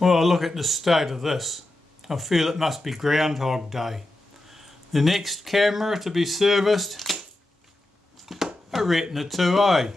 Well, I look at the state of this. I feel it must be Groundhog Day. The next camera to be serviced, a Retina 2A.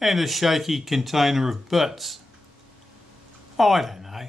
And a shaky container of bits. I don't know.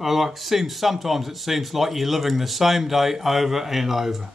I like seems sometimes it seems like you're living the same day over and over.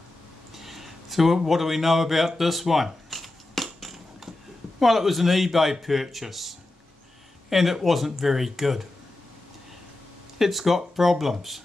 So what do we know about this one? Well, it was an eBay purchase and it wasn't very good. It's got problems.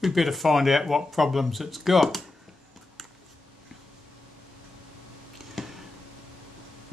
We better find out what problems it's got.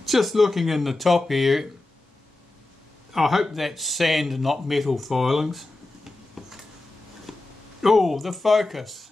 Just looking in the top here, I hope that's sand and not metal filings. Oh, the focus.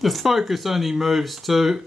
The focus only moves to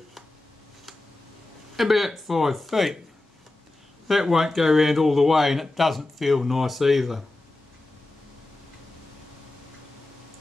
about five feet. That won't go around all the way and it doesn't feel nice either.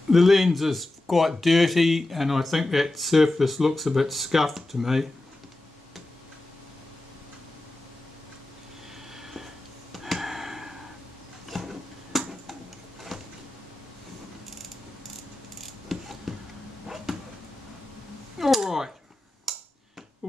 The lens is quite dirty and I think that surface looks a bit scuffed to me.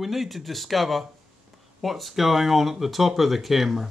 we need to discover what's going on at the top of the camera.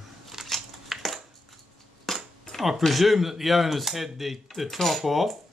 I presume that the owners had the, the top off.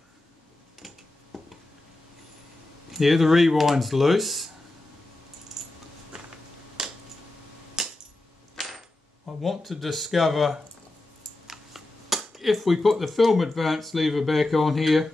Yeah, the rewind's loose. I want to discover if we put the film advance lever back on here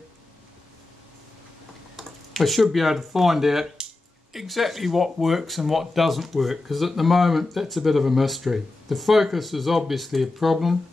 I should be able to find out exactly what works and what doesn't work because at the moment that's a bit of a mystery. The focus is obviously a problem.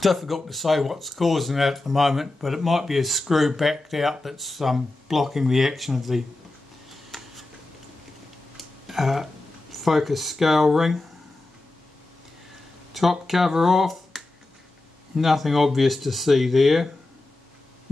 Difficult to say what's causing that at the moment but it might be a screw backed out that's um, blocking the action of the uh, focus scale ring. Top cover off, nothing obvious to see there.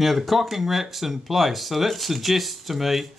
Now the cocking rack's in place, so that suggests to me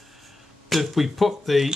that if we put the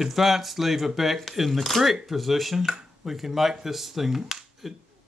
advanced lever back in the correct position, we can make this thing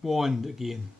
wind again.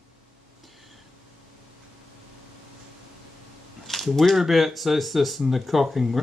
So whereabouts is this in the cocking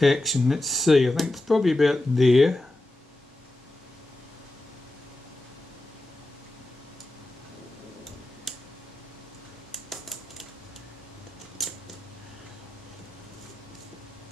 action? Let's see, I think it's probably about there.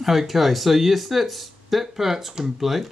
Okay, so yes, that's that part's complete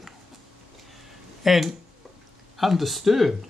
and undisturbed.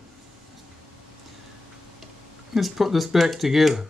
Let's put this back together.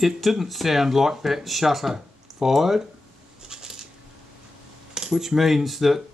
It didn't sound like that shutter fired, which means that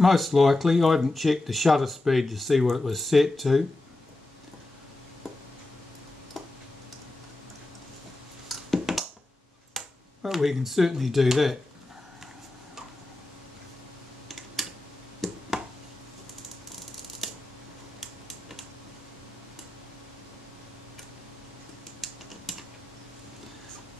most likely I hadn't checked the shutter speed to see what it was set to. But we can certainly do that.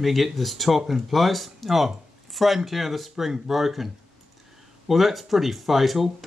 Me get this top in place. Oh, frame counter spring broken. Well, that's pretty fatal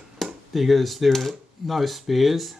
because there are no spares.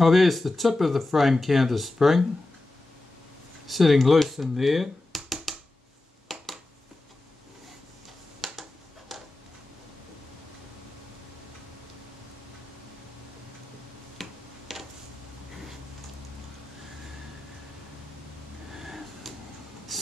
Oh, there's the tip of the frame counter spring sitting loose in there.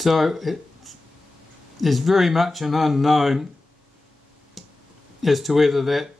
So it is very much an unknown as to whether that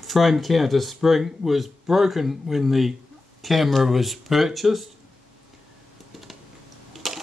frame counter spring was broken when the camera was purchased,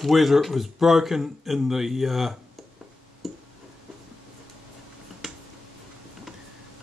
whether it was broken in the uh,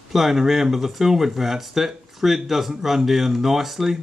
playing around with the film advance. That thread doesn't run down nicely.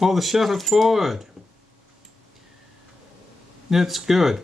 Oh, the shutter forward. That's good.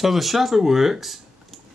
So the shutter works.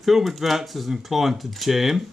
Film Advance is inclined to jam.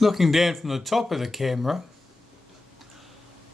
Looking down from the top of the camera,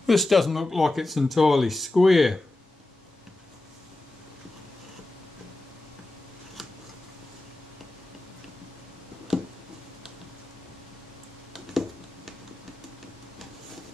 this doesn't look like it's entirely square.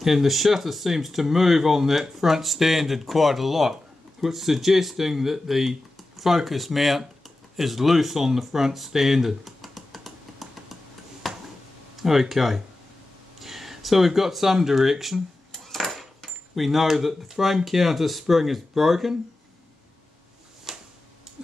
And the shutter seems to move on that front standard quite a lot which suggesting that the focus mount is loose on the front standard. Okay. So we've got some direction. We know that the frame counter spring is broken.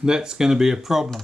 And that's going to be a problem.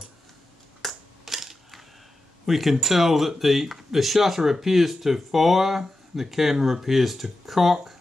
We can tell that the the shutter appears to fire the camera appears to cock.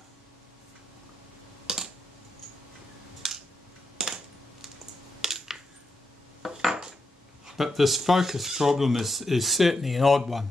But this focus problem is, is certainly an odd one.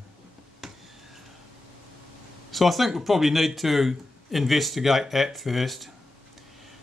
So I think we probably need to investigate that first.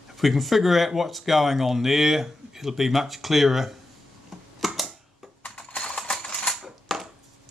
If we can figure out what's going on there, it'll be much clearer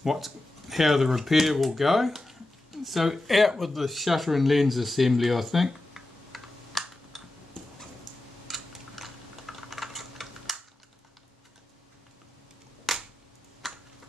what's, how the repair will go. So out with the shutter and lens assembly I think.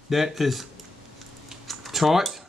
That is tight.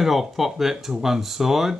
and I'll pop that to one side.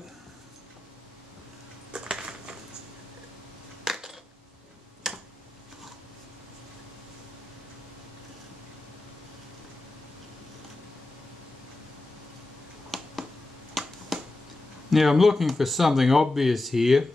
Now I'm looking for something obvious here.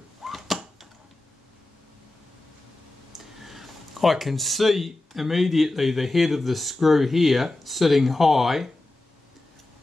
I can see immediately the head of the screw here sitting high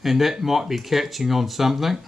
and that might be catching on something.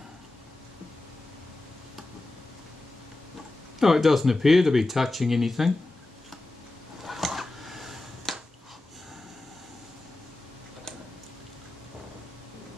No, it doesn't appear to be touching anything.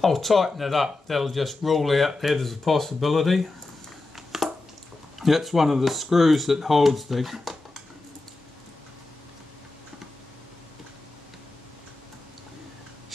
I'll tighten it up, that'll just rule out that as a possibility. That's one of the screws that holds the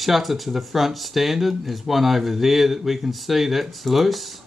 shutter to the front standard. There's one over there that we can see that's loose.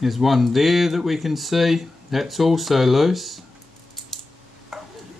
There's one there that we can see that's also loose.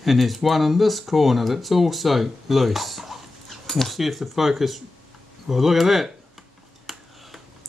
And there's one in this corner that's also loose. We'll see if the focus, well look at that.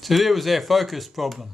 So there was our focus problem.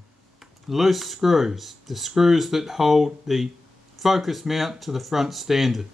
Loose screws, the screws that hold the focus mount to the front standard.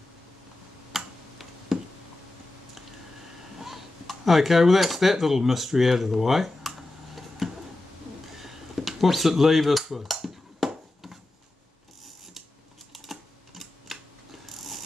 Okay, well that's that little mystery out of the way. What's it leave us with?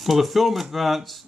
Well, the film advance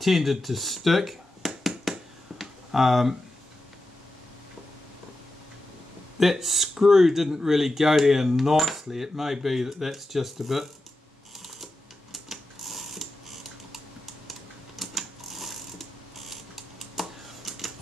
tended to stick. Um, that screw didn't really go down nicely. It may be that that's just a bit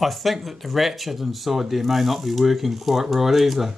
I think that the ratchet inside there may not be working quite right either.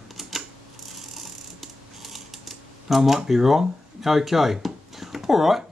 I might be wrong. Okay. Alright.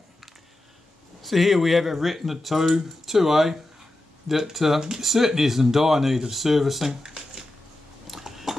So here we have a Retina 2 2A that uh, certainly is in dire need of servicing.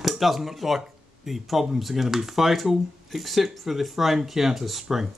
It doesn't look like the problems are going to be fatal except for the frame counter spring.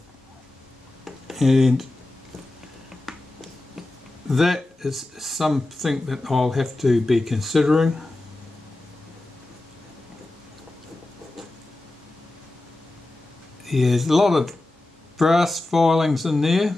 And that is something that I'll have to be considering. There's a lot of brass filings in there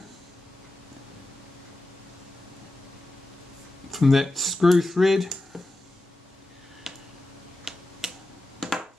from that screw thread.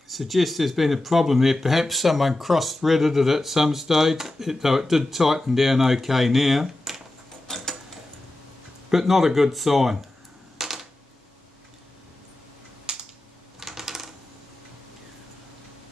Suggests there's been a problem there. Perhaps someone cross-threaded it at some stage, though it did tighten down okay now. But not a good sign.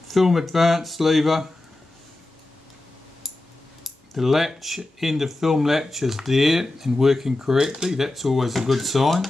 Film advance lever. The latch, end of film latch is there and working correctly. That's always a good sign.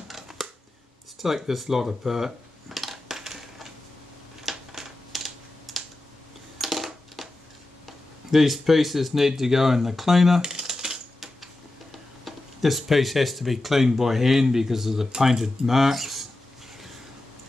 Let's take this lot apart. These pieces need to go in the cleaner. This piece has to be cleaned by hand because of the painted marks.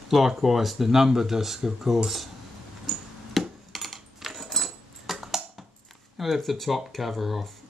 Likewise the number disc of course. I'll have the top cover off.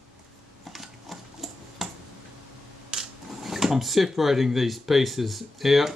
I'm separating these pieces out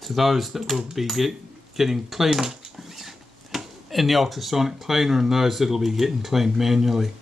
to those that will be get, getting cleaned in the ultrasonic cleaner and those that will be getting cleaned manually.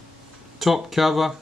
Top cover.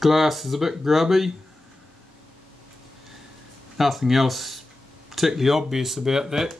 Glass is a bit grubby. Nothing else particularly obvious about that.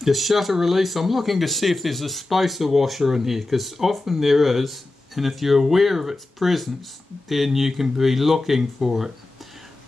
The shutter release, I'm looking to see if there's a spacer washer in here because often there is and if you're aware of its presence then you can be looking for it.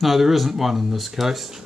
No there isn't one in this case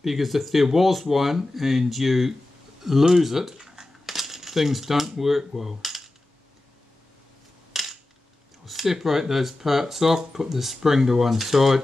because if there was one and you lose it things don't work well. Separate those parts off, put the spring to one side,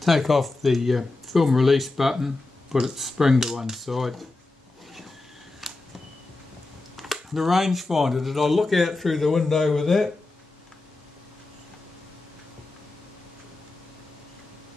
take off the uh, film release button put its spring to one side. The rangefinder, did I look out through the window with that?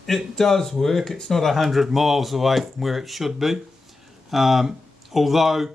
It does work, it's not a hundred miles away from where it should be. Um, although,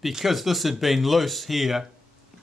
because this had been loose here,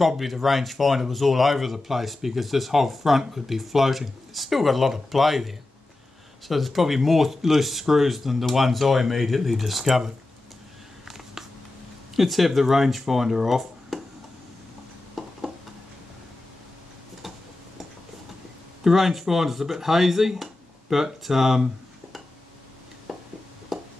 probably the rangefinder was all over the place because this whole front would be floating. It's still got a lot of play there. So there's probably more loose screws than the ones I immediately discovered. Let's have the rangefinder off. The rangefinder is a bit hazy, but um,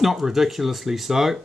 not ridiculously so.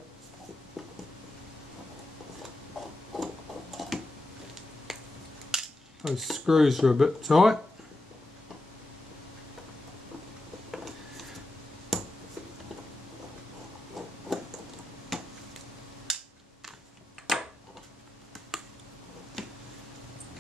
Those screws are a bit tight.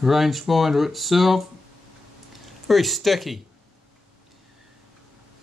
rangefinder itself, very sticky.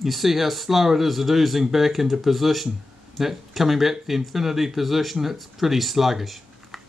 You see how slow it is at oozing back into position. That coming back to the infinity position, it's pretty sluggish.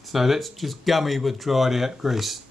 So that's just gummy with dried out grease.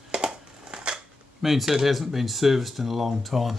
Means that hasn't been serviced in a long time.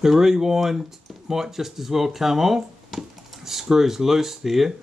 The rewind might just as well come off. The screw's loose there.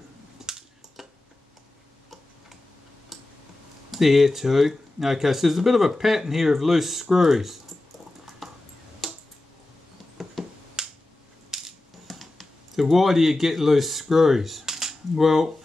there too. Okay, so there's a bit of a pattern here of loose screws. So why do you get loose screws? Well,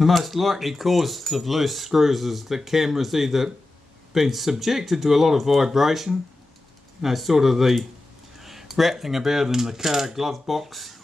the most likely cause of loose screws is the camera's either been subjected to a lot of vibration, you know, sort of the rattling about in the car glove box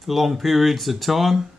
for long periods of time,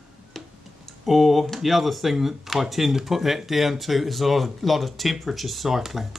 or the other thing that I tend to put that down to is a lot of, lot of temperature cycling.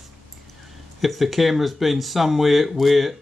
If the camera's been somewhere where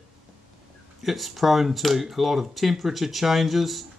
it's prone to a lot of temperature changes,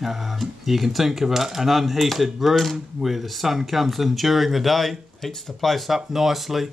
um, you can think of a, an unheated room where the sun comes in during the day, heats the place up nicely.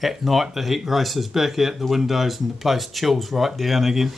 At night the heat races back out the windows and the place chills right down again.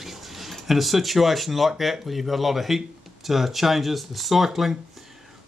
In a situation like that where you've got a lot of heat uh, changes, the cycling,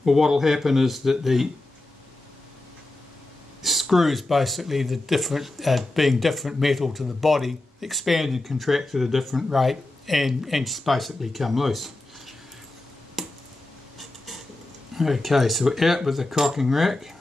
well what will happen is that the screws basically the different uh, being different metal to the body expand and contract at a different rate and, and just basically come loose. Okay, so we're out with the cocking rack.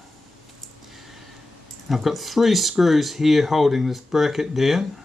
I've got three screws here holding this bracket down.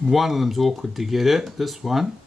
One of them's awkward to get at, this one.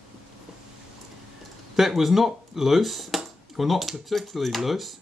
That was not loose, or not particularly loose.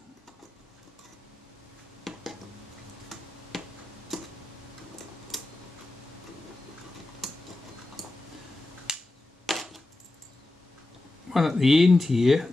One at the end here.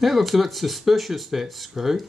That looks a bit suspicious, that screw.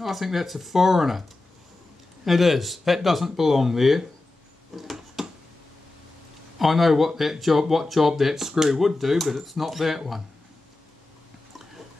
I think that's a foreigner. It is. That doesn't belong there. I know what that job, what job that screw would do, but it's not that one.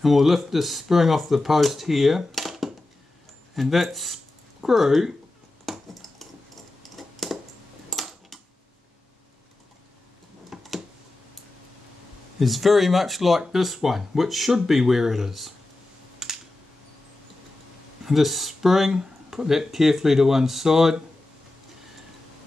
And we'll lift this spring off the post here, and that screw is very much like this one, which should be where it is. This spring, put that carefully to one side.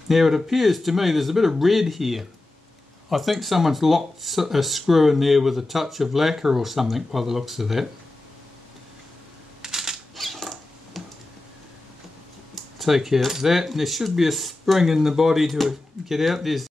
Now it appears to me there's a bit of red here. I think someone's locked a screw in there with a touch of lacquer or something by the looks of that. Take out that and there should be a spring in the body to get out. There's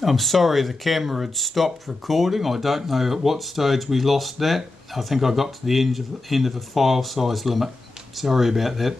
I'm sorry the camera had stopped recording. I don't know at what stage we lost that. I think I got to the end of, the end of a file size limit. Sorry about that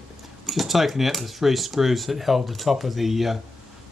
just taking out the three screws that held the top of the uh,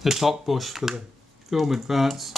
the top bush for the film advance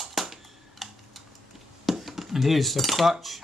and here's the clutch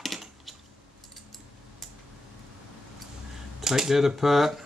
take that apart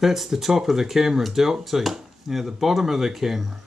that's the top of the camera dealt to now the bottom of the camera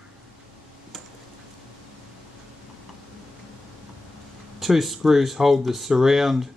two screws hold the surround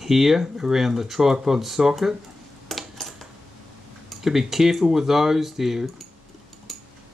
here around the tripod socket. Got to be careful with those, they're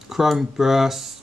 chrome brass,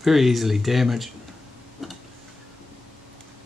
very easily damaged.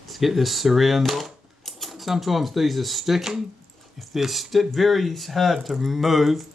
Let's get this surround off. Sometimes these are sticky. If they're very hard to move,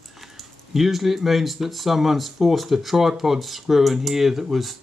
usually it means that someone's forced a tripod screw in here that was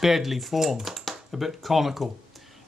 badly formed, a bit conical,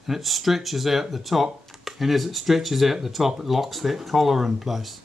and it stretches out the top and as it stretches out the top it locks that collar in place.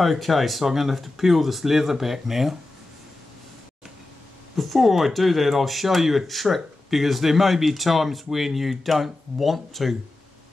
Okay, so I'm going to have to peel this leather back now. Before I do that I'll show you a trick because there may be times when you don't want to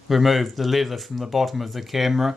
remove the leather from the bottom of the camera.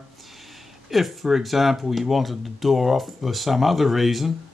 If for example you wanted the door off for some other reason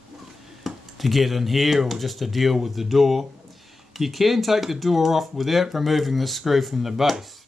to get in here or just to deal with the door you can take the door off without removing the screw from the base.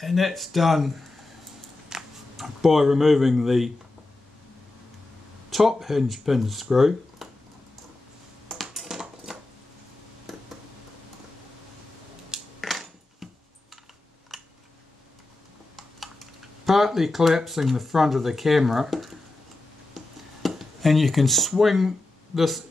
And that's done by removing the top hinge pin screw. Partly collapsing the front of the camera and you can swing this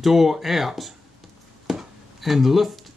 door out and lift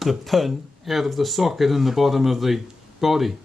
the pin out of the socket in the bottom of the body.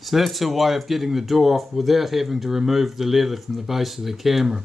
So that's a way of getting the door off without having to remove the leather from the base of the camera.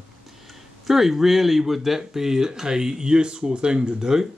Very rarely would that be a useful thing to do.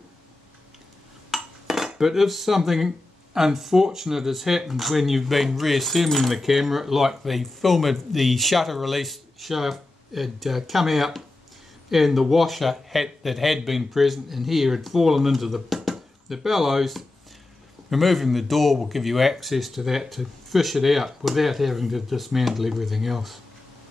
But if something unfortunate has happened when you've been reassembling the camera, like the film, of the shutter release shaft had uh, come out and the washer had, that had been present in here had fallen into the, the bellows. Removing the door will give you access to that to fish it out without having to dismantle everything else.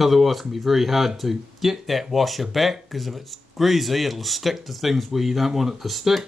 Otherwise it can be very hard to get that washer back because if it's greasy it'll stick to things where you don't want it to stick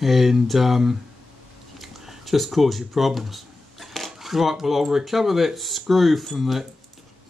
and um, just cause you problems. Right, well I'll recover that screw from that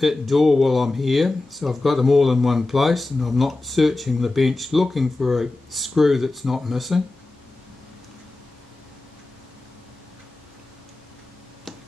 that door while I'm here. So I've got them all in one place and I'm not searching the bench looking for a screw that's not missing.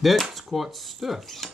That's quite stiff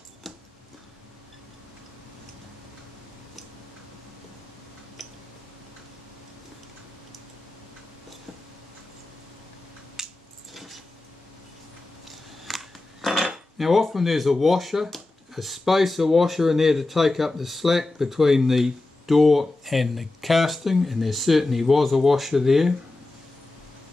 Now often there's a washer a spacer washer in there to take up the slack between the door and the casting and there certainly was a washer there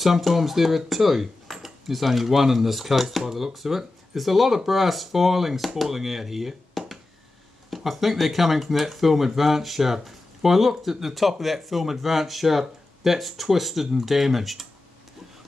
sometimes there are two. There's only one in this case by the looks of it. There's a lot of brass filings falling out here. I think they're coming from that film advance shaft. If I looked at the top of that film advance shaft, that's twisted and damaged.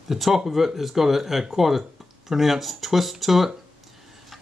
The top of it has got a, a quite a pronounced twist to it.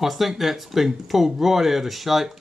I think that's been pulled right out of shape.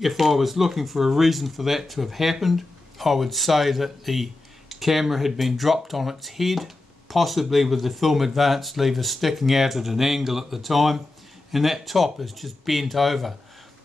If I was looking for a reason for that to have happened, I would say that the camera had been dropped on its head, possibly with the film advance lever sticking out at an angle at the time, and that top is just bent over.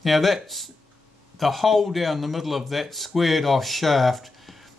Now that's the hole down the middle of that squared off shaft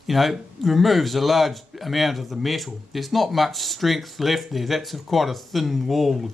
you know, removes a large amount of the metal. There's not much strength left there. That's quite a thin wall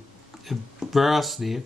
of brass there.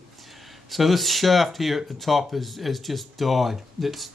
So this shaft here at the top is, is just died. It's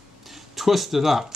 twisted up.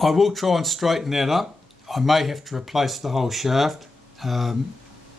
I will try and straighten that up. I may have to replace the whole shaft. Um,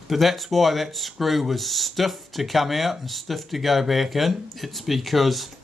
but that's why that screw was stiff to come out and stiff to go back in. It's because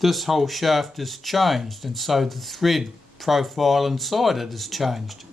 this whole shaft is changed and so the thread profile inside it is changed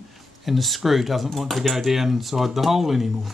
and the screw doesn't want to go down inside the hole anymore.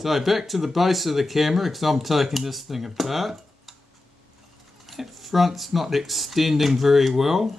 So back to the base of the camera because I'm taking this thing apart. That front's not extending very well.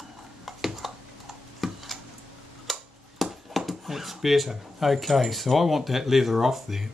That's better. Okay, so I want that leather off there.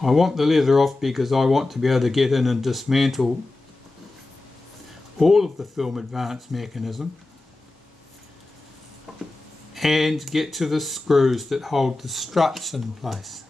I want the leather off because I want to be able to get in and dismantle all of the film advance mechanism and get to the screws that hold the struts in place.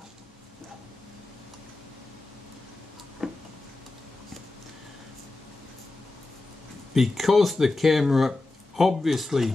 Because the camera obviously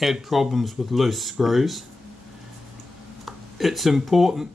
had problems with loose screws, it's important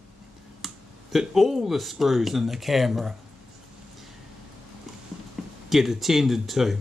that all the screws in the camera get attended to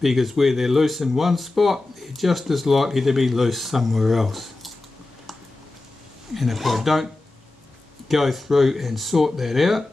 because where they're loose in one spot they're just as likely to be loose somewhere else. And if I don't go through and sort that out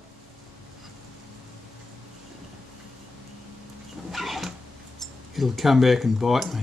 it'll come back and bite me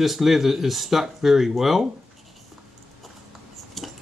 This leather is stuck very well.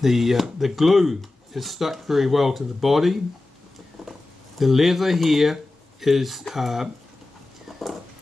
The, uh, the glue is stuck very well to the body. The leather here is uh,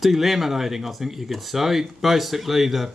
delaminating, I think you could say. Basically, the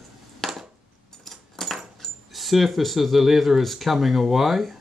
surface of the leather is coming away.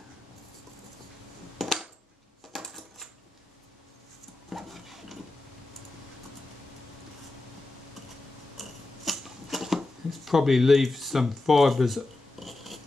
Probably leave some fibres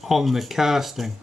on the casting.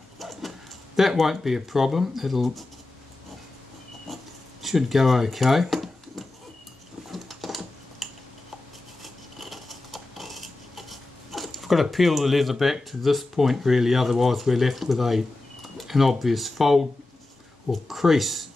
That won't be a problem, it'll should go okay. I've got to peel the leather back to this point really, otherwise we're left with a an obvious fold or crease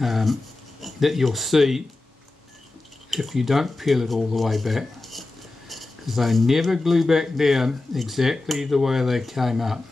um, that you'll see if you don't peel it all the way back because they never glue back down exactly the way they came up.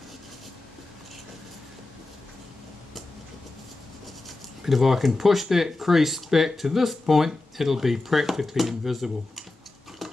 But if I can push that crease back to this point, it'll be practically invisible.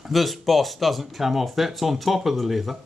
This boss doesn't come off, that's on top of the leather.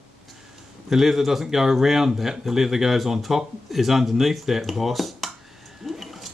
The leather doesn't go around that, the leather goes on top, is underneath that boss.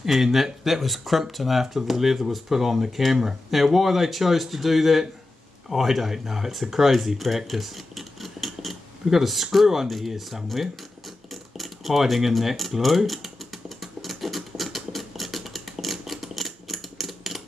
And that, that was crimped in after the leather was put on the camera. Now why they chose to do that, I don't know. It's a crazy practice. We've got a screw under here somewhere, hiding in that glue.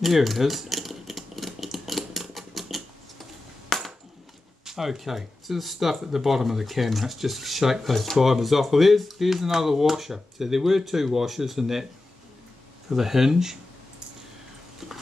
There it is. Okay, so the stuff at the bottom of the camera, let's just shake those fibres off. Well, there's, there's another washer. So there were two washers in that for the hinge.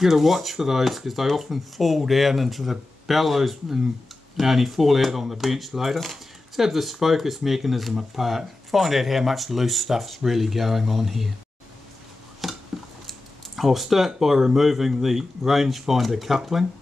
You've got to watch for those because they often fall down into the bellows and only fall out on the bench later. Let's have this focus mechanism apart. Find out how much loose stuff's really going on here. I'll start by removing the rangefinder coupling.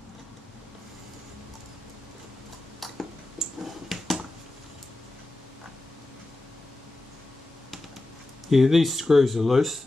Yeah, these screws are loose.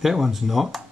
That one's not.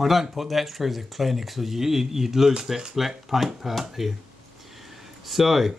I don't put that through the cleaner because you, you'd lose that black paint part there. So,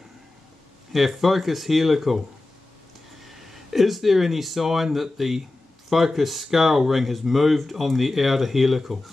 our focus helical. Is there any sign that the focus scale ring has moved on the outer helical?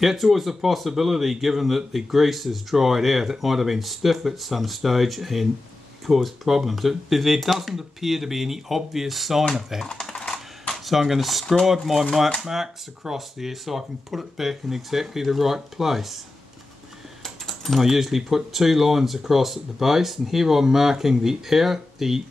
That's always a possibility given that the grease has dried out. It might have been stiff at some stage and caused problems. There doesn't appear to be any obvious sign of that. So I'm going to scribe my marks across there so I can put it back in exactly the right place. And I usually put two lines across at the base and here I'm marking the out the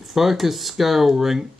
focus scale ring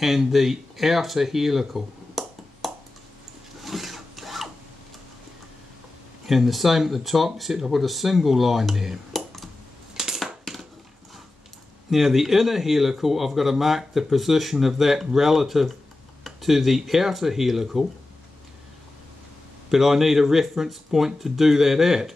and the outer helical. And the same at the top except I put a single line there. Now the inner helical, I've got to mark the position of that relative to the outer helical, but I need a reference point to do that at.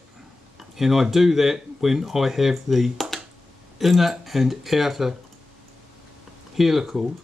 And I do that when I have the inner and outer helical,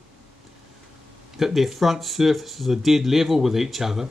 that their front surfaces are dead level with each other.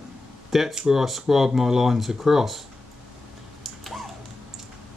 That's where I scribe my lines across.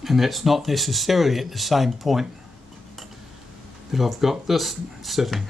And that's not necessarily at the same point that I've got this sitting.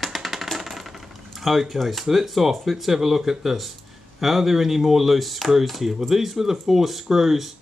Okay, so that's off. Let's have a look at this. Are there any more loose screws here? Well, these were the four screws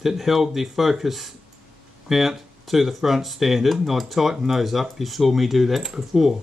that held the focus mount to the front standard, and I tightened those up. You saw me do that before.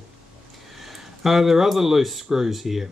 Are there other loose screws here?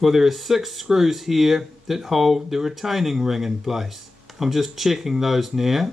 Well, there are six screws here that hold the retaining ring in place. I'm just checking those now.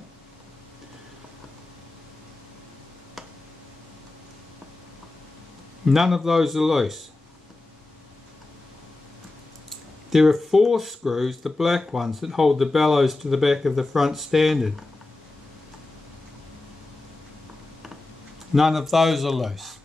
None of those are loose. There are four screws, the black ones, that hold the bellows to the back of the front standard. None of those are loose.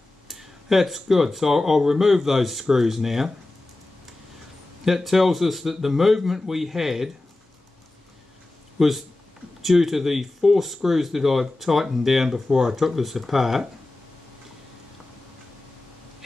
That's good, so I'll, remove those screws now. That tells us that the movement we had was due to the four screws that I tightened down before I took this apart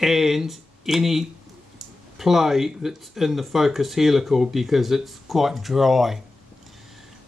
and any play that's in the focus helical because it's quite dry.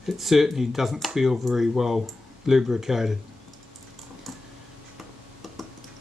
It certainly doesn't feel very well lubricated.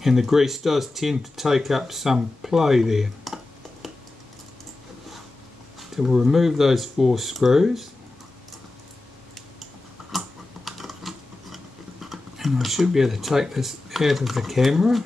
And the grease does tend to take up some play there. So we'll remove those four screws. And I should be able to take this out of the camera.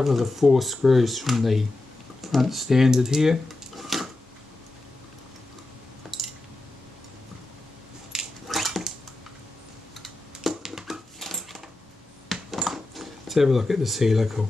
Recover the four screws from the front standard here. Let's have a look at the helical.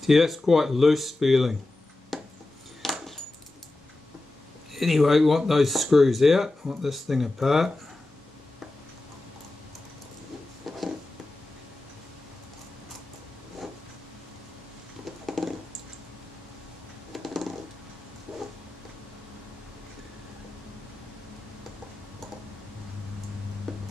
See that's quite loose feeling. Anyway, we want those screws out, want this thing apart.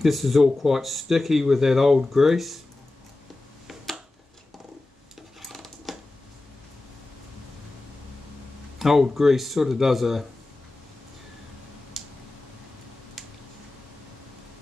This is all quite sticky with that old grease. Old grease sort of does a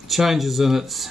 changes in its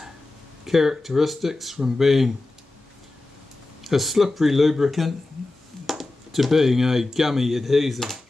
characteristics from being a slippery lubricant to being a gummy adhesive.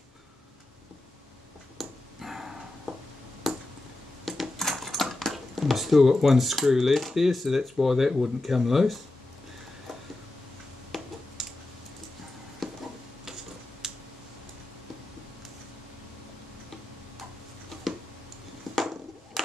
Still got one screw left there, so that's why that wouldn't come loose.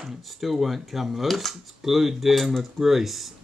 It still won't come loose, it's glued down with grease.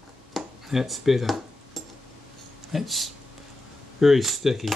That's better. that's very sticky.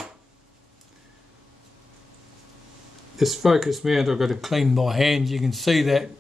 this focus mount I've got to clean by hand. You can see that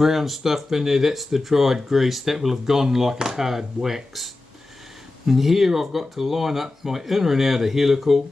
brown stuff in there, that's the dried grease. That will have gone like a hard wax. And here I've got to line up my inner and outer helical.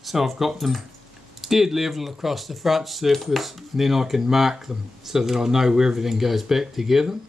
So I've got them dead level across the front surface and then I can mark them so that I know where everything goes back together.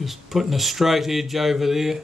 Just putting a straight edge over there.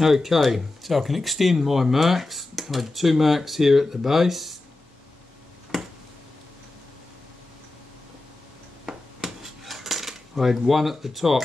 Okay, so I can extend my marks. I had two marks here at the base. I had one at the top.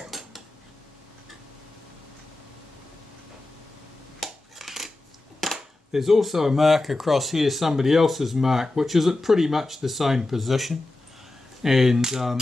There's also a mark across here, somebody else's mark, which is at pretty much the same position and um,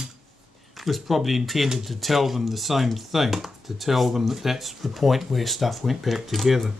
was probably intended to tell them the same thing, to tell them that that's the point where stuff went back together.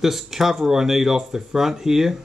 This cover I need off the front here.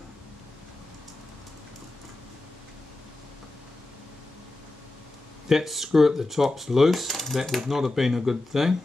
That screw at the top's loose, that would not have been a good thing.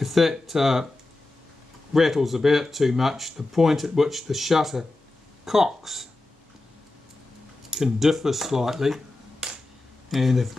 If that uh, rattles about too much, the point at which the shutter cocks can differ slightly and if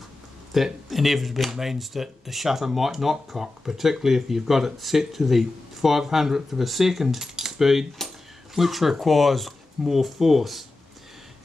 that inevitably means that the shutter might not cock, particularly if you've got it set to the 500th of a second speed, which requires more force.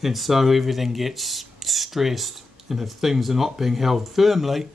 And so everything gets stressed. And if things are not being held firmly,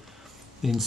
then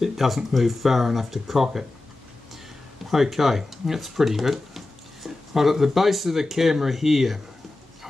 it doesn't move far enough to cock it. Okay, that's pretty good. Right at the base of the camera here,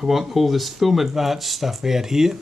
I want all this film advanced stuff out here.